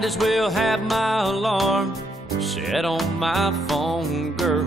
Might as well have my alarm set on my phone, girl.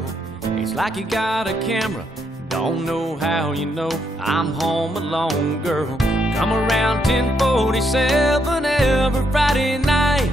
It's like you got a camera. Don't know how you know I'm home alone, girl. Come around 1047 every Friday night.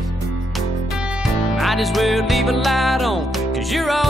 Might as well leave a light on, cause you're always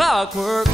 clockwork.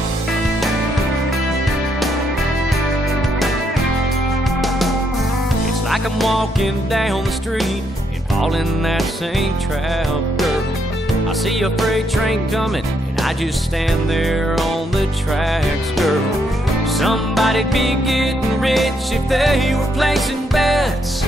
It's like I'm walking down the street and falling in that same trap, girl. I see a freight train coming, and I just stand there on the tracks, girl. Somebody'd be getting rich if they were placing bets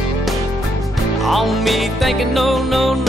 on me, thinking oh, no, no, no,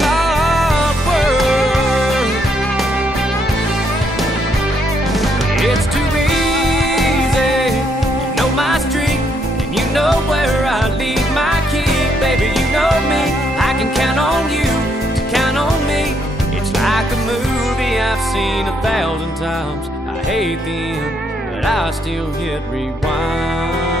I've seen a thousand times. I hate the end, but I still hit rewind.